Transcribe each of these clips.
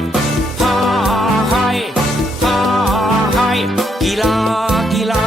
ษพาให้พาให้กีฬากีฬา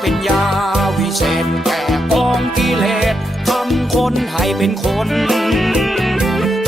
เป็นยาวิเศษแก่กองกิเลสทำคนให้เป็นคน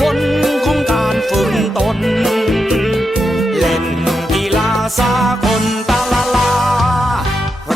คนของการฝึกตน เล่นกีฬาสาคนตาลาลา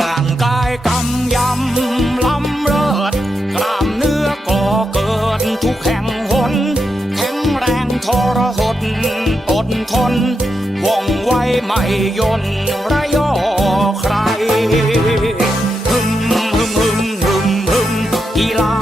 ร่างกายกำยำลำเลิศกล้ามเนื้อก่อเกิดทุกแห่งหนแข็งแรงทรหด ทนว่องไวไม่ยนระยอใครฮึมฮึมฮึมฮึมฮึมกีฬา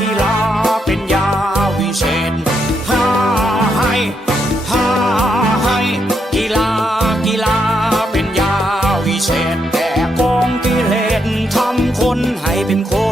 กีฬาเป็นยาวิเศษห้าให้ห้าให้กีฬากีฬาเป็นยาวิเศษแก่กองกิเลสทำคนให้เป็นคน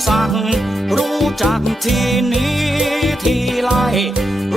สงสังรู้จักทีนี้ทีไร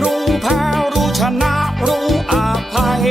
รู้แพ้รู้ชนะรู้อาภัย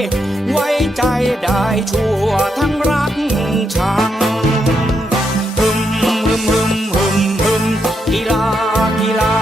ไว้ใจได้ชั่วทั้งรักชังฮึมฮึมฮึมฮึมฮึมกีฬากีฬา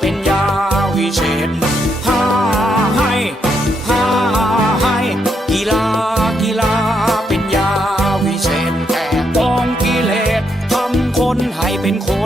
เป็นยาวิเศษห้าให้ห้าให้กีฬากีฬาเป็นยาวิเศษแก่กองกิเลสทำคนให้เป็นคน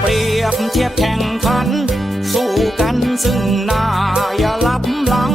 เปรียบเทียบแข่งขัน สู้กันซึ่งหน้าอย่าลับหลัง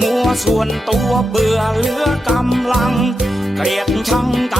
มัวส่วนตัวเบื่อเหลือกำลัง เกลียดชังกัน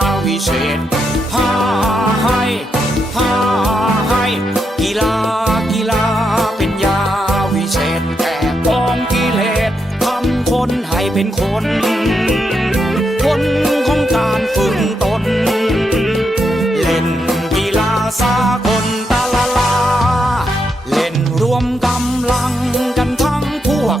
กำลังกันทั้งพวก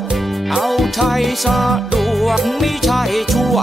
เอาใช้สะดวกไม่ใช่ชั่ว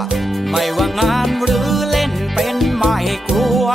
ไม่ว่างานหรือเล่นเป็นไม่กลัว